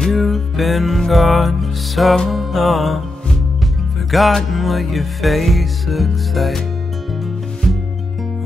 You've been gone for so long, forgotten what your face looks like,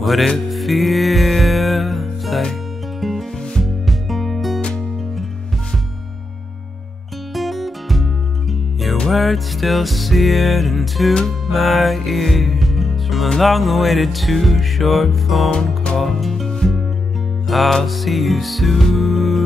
what it feels like. Your words still seared into my ears from a long awaited too short phone call. I'll see you soon.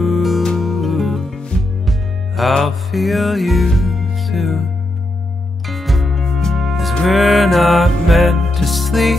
I'll feel you soon. Cause we're not meant to sleep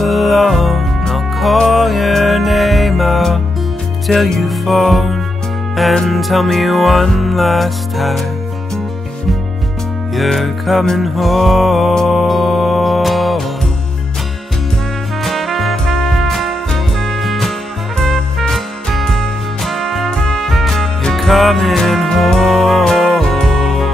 alone. I'll call your name out till you phone and tell me one last time you're coming home. Coming home.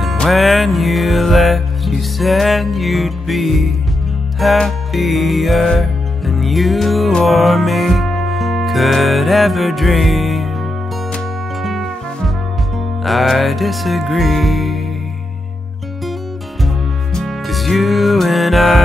And when you left, you said you'd be happier than you or me could ever dream. I disagree. Cause you and I,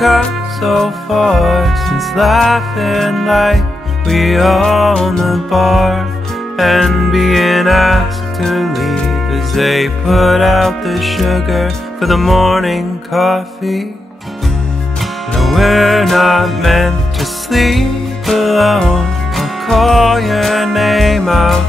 come so far since laughing like we own the bar and being asked to leave as they put out the sugar for the morning coffee. No, we're not meant to sleep alone. I'll call your name out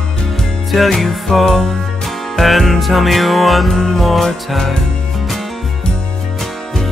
till you phone and tell me one more time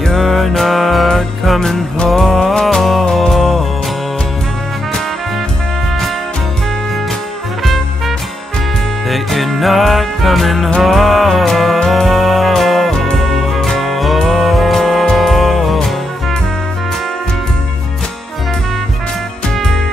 you're not coming home. That you're not coming home.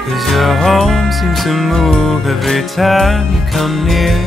Cause your home seems to move every time you come near.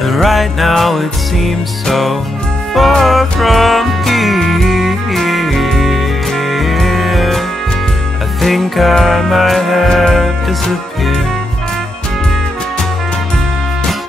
And right now it seems so think I have disappeared.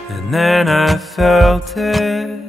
And then I felt it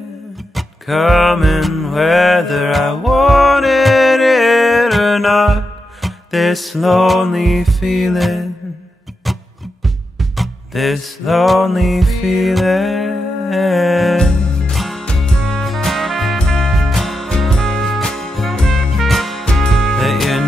coming, whether I wanted it or not. This lonely feeling, this lonely feeling.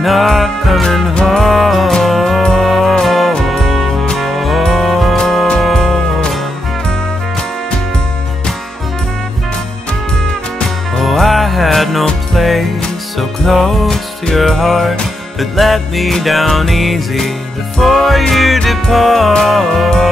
Not coming home. No place so close to your heart But let me down easy before you depart.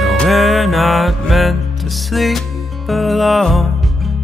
No, we're not meant to sleep alone,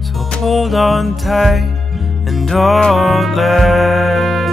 so hold on tight and don't let